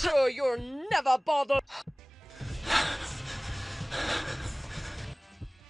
sure you're never bothered.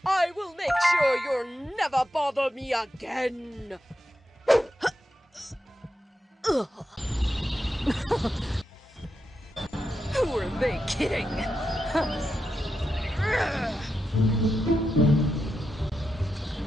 I will make sure you'll never bother me again. Who are they kidding?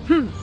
hmm.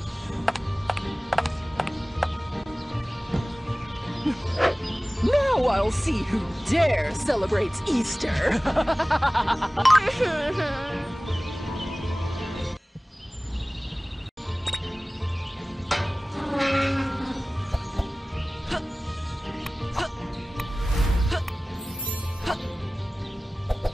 I'll see who dare celebrates Easter.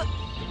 I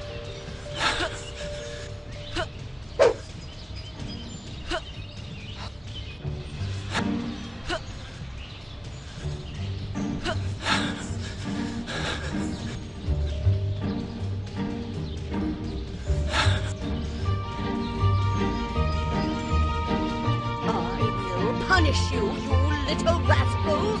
punish you, you little rascals!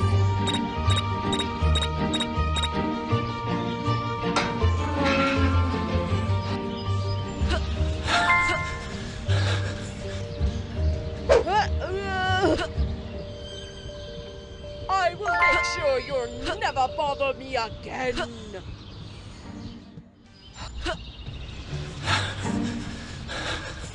I will make sure you'll never bother me again!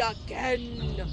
Again.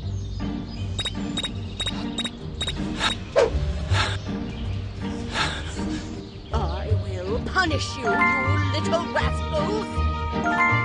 I will punish you, you little rascals!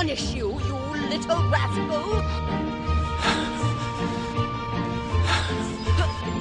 Punish you, you little rascal!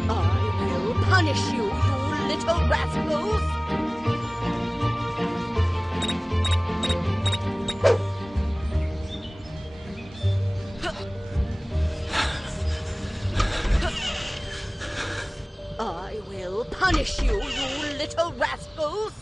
I will punish you, you little rascals! I will punish you, you little rascals!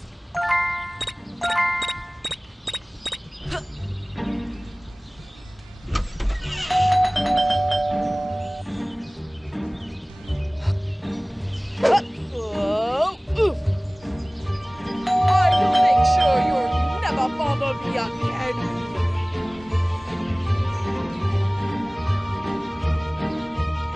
Never bother me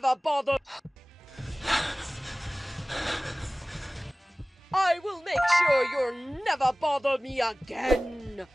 never bothered. I will make sure you'll never bother me again.